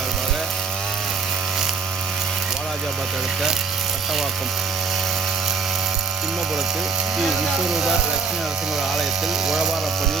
சார்பாக வாலாஜாபாத் அடுத்த கட்டவாக்கம் சிம்மபுரத்தில் ஸ்ரீ விஸ்வரூப லட்சுமி நரசிம்மர் ஆலயத்தில் உழவார பணி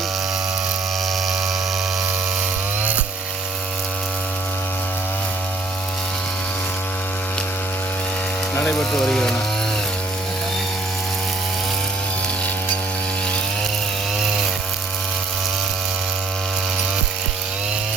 நடைபெற்று வருகின்றன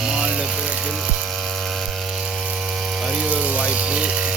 மாநில பிறப்பில் அரியதொரு வாய்ப்பு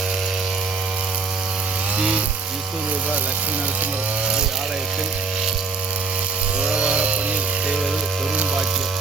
ஸ்ரீ விஸ்வரூப லட்சுமி நரசிம்மர் ஆலயத்தில் உழவார பணி செய்வது பெரும் பாக்கியம்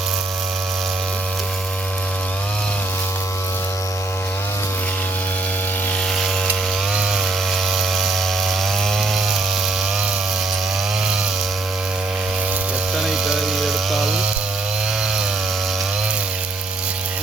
எத்தனை பிறவி எடுத்தாலும்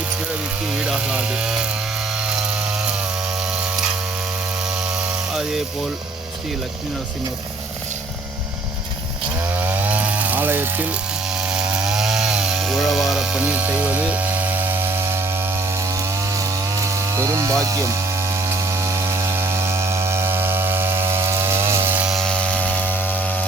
இப்பிறவிக்கு ஈடாகாது அதேபோல் ஸ்ரீ லக்ஷ்மி நரசிம்மர் ஆலயத்தில் உழவார பணி செய்வது பெரும் பாக்கியம்.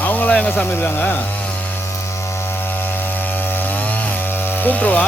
அவங்களாம் எங்க சாமி இருக்காங்க? கூப்பிட்டுருவா